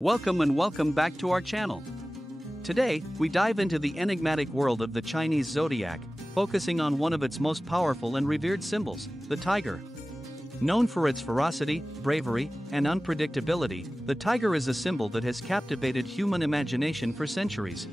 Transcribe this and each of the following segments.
Welcome and welcome back to our channel. Today, we dive into the enigmatic world of the Chinese zodiac, focusing on one of its most powerful and revered symbols, the tiger. Known for its ferocity, bravery, and unpredictability, the tiger is a symbol that has captivated human imagination for centuries.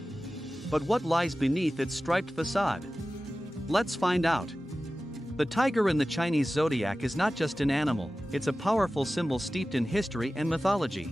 But what lies beneath its striped facade? Let's find out. The tiger in the Chinese zodiac is not just an animal, it's a powerful symbol steeped in history and mythology.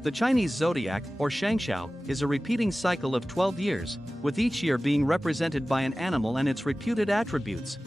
The Chinese zodiac, or Shengxiao, is a repeating cycle of 12 years, with each year being represented by an animal and its reputed attributes.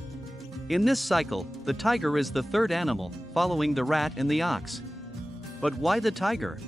In this cycle, the tiger is the third animal, following the rat and the ox. But why the tiger?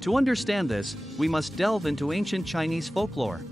To understand this, we must delve into ancient Chinese folklore.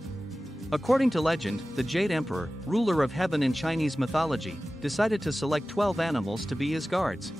According to legend, the Jade Emperor, ruler of heaven in Chinese mythology, decided to select 12 animals to be his guards.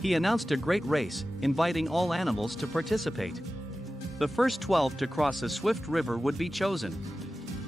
He announced a great race, inviting all animals to participate. The first 12 to cross a swift river would be chosen.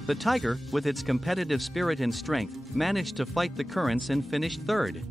The tiger, with its competitive spirit and strength, managed to fight the currents and finished third.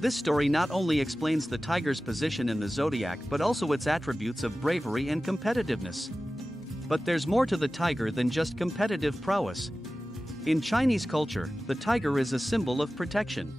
This story not only explains the tiger's position in the zodiac but also its attributes of bravery and competitiveness. But there's more to the tiger than just competitive prowess. In Chinese culture, the tiger is a symbol of protection.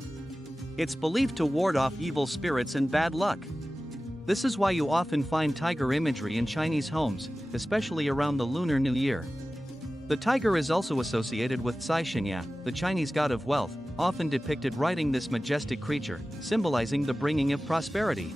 It's believed to ward off evil spirits and bad luck. This is why you often find tiger imagery in Chinese homes, especially around the Lunar New Year. The tiger is also associated with Cai Shenye, the Chinese god of wealth, often depicted riding this majestic creature, symbolizing the bringing of prosperity.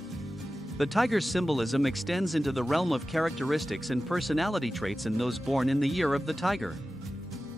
The tiger's symbolism extends into the realm of characteristics and personality traits in those born in the year of the tiger.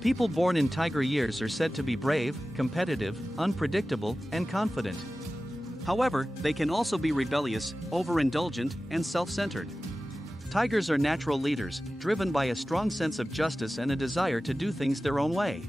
People born in tiger years are said to be brave, competitive, unpredictable, and confident. However, they can also be rebellious, overindulgent, and self centered. Tigers are natural leaders, driven by a strong sense of justice and a desire to do things their own way.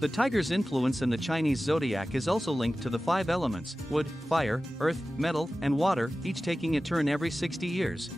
The tiger's influence in the Chinese zodiac is also linked to the five elements wood, fire, earth, metal, and water, each taking a turn every 60 years.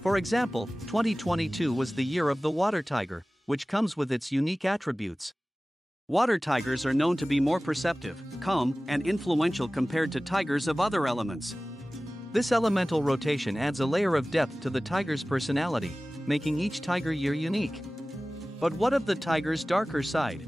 For example, 2022 was the year of the water tiger, which comes with its unique attributes. Water tigers are known to be more perceptive, calm, and influential compared to tigers of other elements. This elemental rotation adds a layer of depth to the tiger's personality, making each tiger year unique. But what of the tiger's darker side?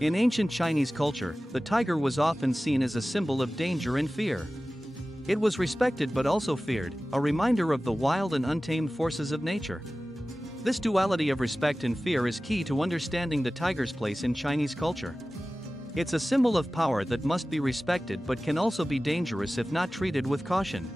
In ancient Chinese culture, the tiger was often seen as a symbol of danger and fear. It was respected but also feared, a reminder of the wild and untamed forces of nature. This duality of respect and fear is key to understanding the tiger's place in Chinese culture. It's a symbol of power that must be respected but can also be dangerous if not treated with caution.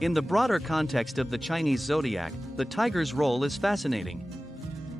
In the broader context of the Chinese zodiac, the tiger's role is fascinating.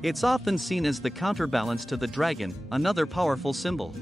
It's often seen as the counterbalance to the dragon, another powerful symbol.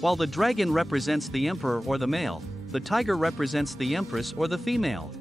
While the dragon represents the emperor or the male, the tiger represents the empress or the female.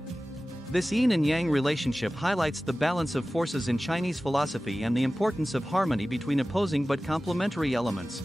This yin and yang relationship highlights the balance of forces in Chinese philosophy and the importance of harmony between opposing but complementary elements.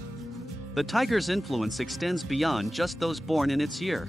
The tiger's influence extends beyond just those born in its year.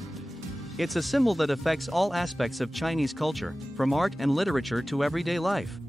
It's a symbol that affects all aspects of Chinese culture, from art and literature to everyday life.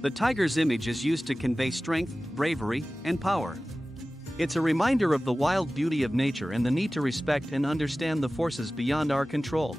The tiger's image is used to convey strength, bravery, and power. It's a reminder of the wild beauty of nature and the need to respect and understand the forces beyond our control.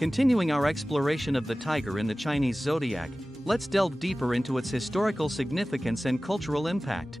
Continuing our exploration of the tiger in the Chinese zodiac, let's delve deeper into its historical significance and cultural impact.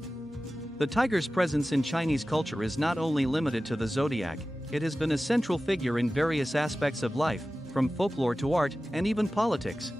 The tiger's presence in Chinese culture is not only limited to the zodiac, it has been a central figure in various aspects of life, from folklore to art and even politics.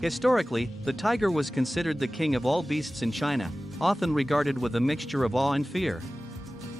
Historically, the tiger was considered the king of all beasts in China, often regarded with a mixture of awe and fear.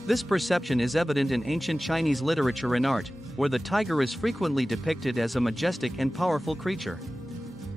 This perception is evident in ancient Chinese literature and art, where the tiger is frequently depicted as a majestic and powerful creature.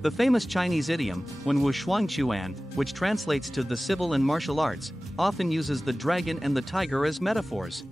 The famous Chinese idiom, Wen Wu Shuang Quan, which translates to the civil and martial arts, often uses the dragon and the tiger as metaphors.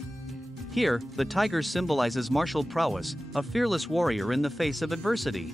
Here, the tiger symbolizes martial prowess, a fearless warrior in the face of adversity.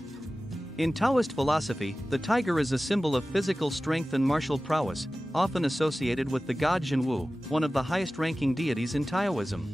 In Taoist philosophy, the tiger is a symbol of physical strength and martial prowess, often associated with the god Zhenwu, one of the highest ranking deities in Taoism.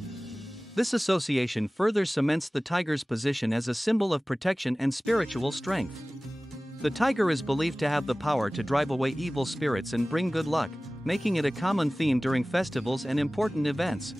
This association further cements the tiger's position as a symbol of protection and spiritual strength. The tiger is believed to have the power to drive away evil spirits and bring good luck, making it a common theme during festivals and important events.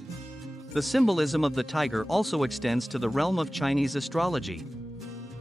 The symbolism of the tiger also extends to the realm of Chinese astrology.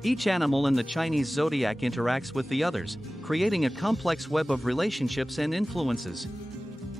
Each animal in the Chinese zodiac interacts with the others, creating a complex web of relationships and influences.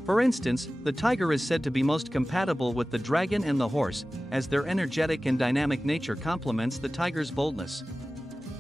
For instance, the tiger is said to be most compatible with the dragon and the horse, as their energetic and dynamic nature complements the tiger's boldness.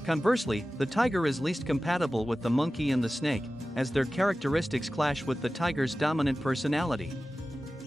Conversely, the tiger is least compatible with the monkey and the snake, as their characteristics clash with the tiger's dominant personality.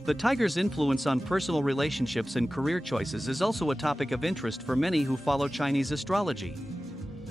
The tiger's influence on personal relationships and career choices is also a topic of interest for many who follow Chinese astrology.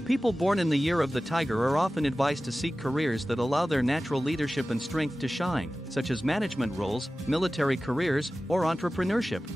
People born in the year of the tiger are often advised to seek careers that allow their natural leadership and strength to shine, such as management roles, military careers, or entrepreneurship.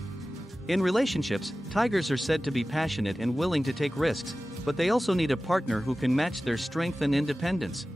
In relationships, tigers are said to be passionate and willing to take risks, but they also need a partner who can match their strength and independence.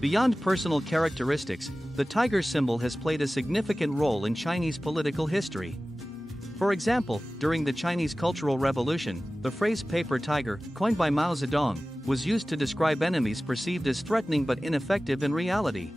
Beyond personal characteristics, the tiger symbol has played a significant role in Chinese political history. For example, during the Chinese Cultural Revolution, the phrase paper tiger, coined by Mao Zedong, was used to describe enemies perceived as threatening but ineffective in reality.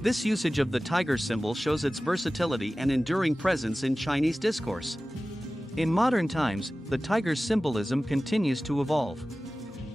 This usage of the tiger symbol shows its versatility and enduring presence in Chinese discourse. In modern times, the tiger's symbolism continues to evolve.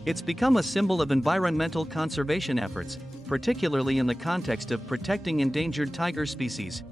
It's become a symbol of environmental conservation efforts, particularly in the context of protecting endangered tiger species.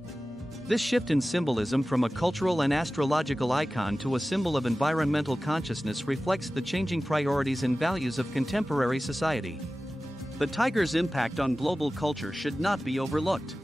This shift in symbolism from a cultural and astrological icon to a symbol of environmental consciousness reflects the changing priorities and values of contemporary society. The tiger's impact on global culture should not be overlooked.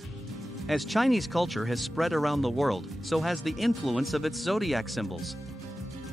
As Chinese culture has spread around the world, so has the influence of its zodiac symbols.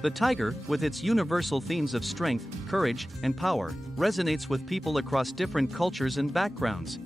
The tiger, with its universal themes of strength, courage, and power, resonates with people across different cultures and backgrounds.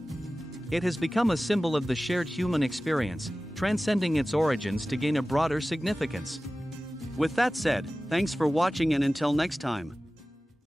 It has become a symbol of the shared human experience, transcending its origins to gain a broader significance. With that said, thanks for watching and until next time.